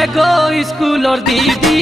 এগো স্কুলৰ দিদি,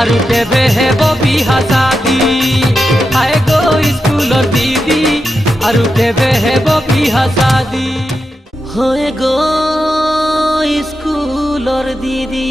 আৰু তেবে হেব বিহা হাজাদি এগো স্কুলৰ দিদি, আৰু তেবে হেব ববি হাজাদি হয় গো স্কুলৰ দিদি।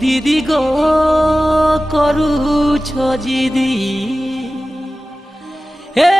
দিদি গো করুছ জিদি। হে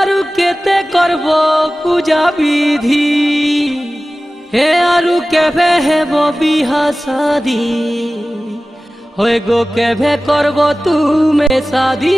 আৰু কেতে কৰব পূজা বিধি? এ আৰু কেভে হেব বিহা শাদী হৈ গো কেভে কৰব তুমে শাদী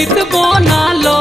शिक्षित बना लो?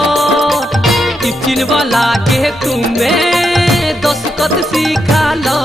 टिफ़िन वाला के तुम्हें दस्खत सिखा लो।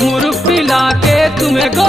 मुरुख पिला के तुम्हें गो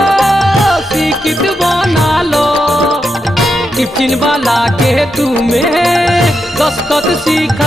शिक्षित बना लो? टिफ़िन वाला के तुम्हें दस्खत सिखा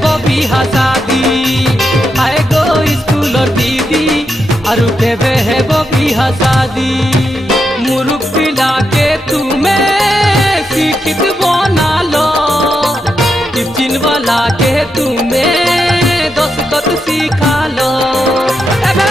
वो भी हसादी आए गो स्कूल और दीदी और देवे है वो भी हसादी मुरुख पिला के तुम्हें शिक्षित बना लो। टिफ़िन वाला के तुम्हें दस्खत सिखा लो। एबे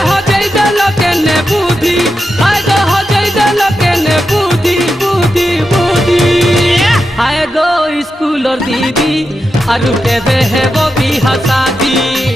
और केबे है वो भी हसादी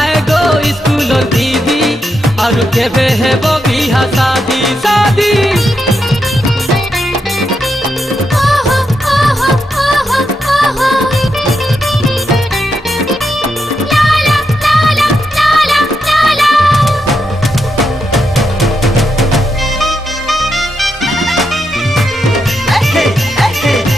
आए गो स्कूल दीदी और केबे है वो भी हसादी शादी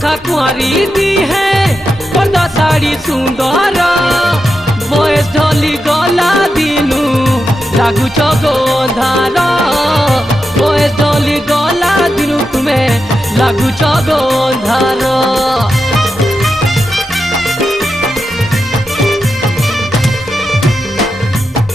मौका कुंवारी दी है, पर्दा साड़ी सुंदर बयस ढली गला दिनु, लागु चगो धार बयस ढली गला दिनु, तुम्हें लागु चगो धार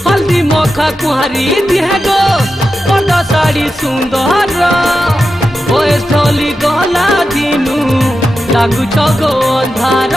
हल्दी मौका कुहारी दिहे गो, पर्दा साड़ी सुंदर ওয়ে চলি গলা দিনু লাগুছ গো অন্ধার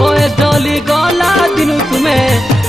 ওয়ে চলি গলা দিনু তুমি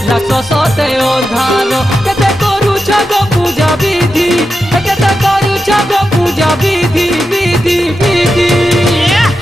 লাগ সতে অন্ধার কেতে করুছ গো পূজা বিধি কেতে করুছ গো পূজা বিধি বিধি বিধি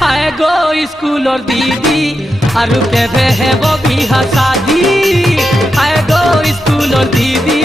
হায় গো স্কুলর দিদি আর কেবে হেব বিহা শাদি হায় গো স্কুলর দিদি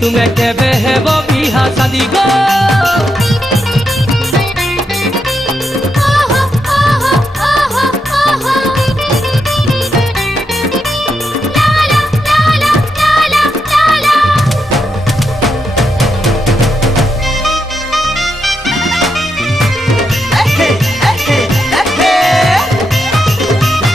তুমি কেবে হেব বিহা শাদি গো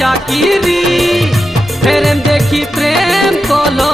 चाकरी फेरन देखी प्रेम कोलो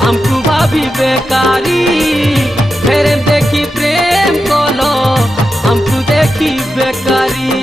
हमको भाभी बेकारी। फेरन देखी प्रेम कोलो हमको देखी बेकारी।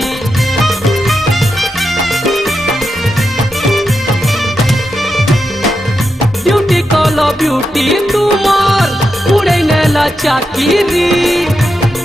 ब्यूटी कोलो ब्यूटी तुमार उड़े नेला चाकरी।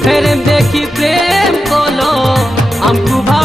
फेरन देखी प्रेम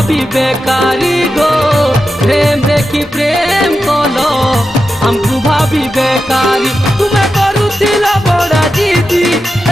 भी बेकारी गो, प्रेम देखी प्रेम कलो। हमको भाभी बेकारी, तुम्हें करू थिला बड़ा दीदी,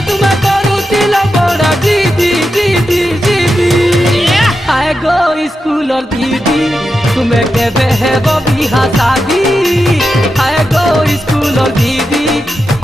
तुम्हें करू थिला बड़ा दीदी दीदी दीदी। आए गो स्कूल और दीदी, तुम्हें केबे है वो भी शादी आए गो स्कूल और दीदी,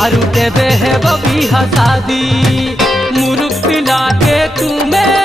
अरु केबे है वो भी शादी मुरुख पिला के तुम्हें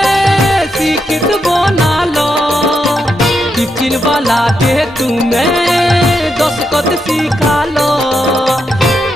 के तुम्हें दस कद सिखा लो।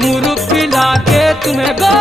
मुरुख पिला के तुम्हें गो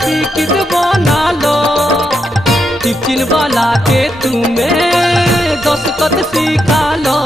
सीखित बना लो। टिफ़िन वाला के तुम्हें दस कद सिखा लो।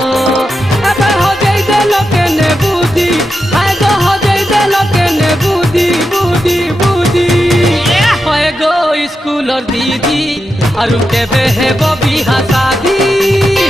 स्कूल और दीदी और के बे बबी हसादी।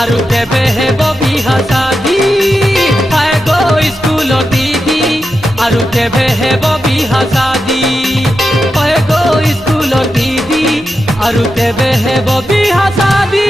हरु देवे है वो भी हसादी आए गो स्कूलो दीदी। हरु देवे है वो भी हसादी आए गो स्कूलो दीदी। हरु देवे है वो भी हसादी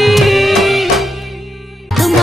तुम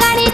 गाड़ी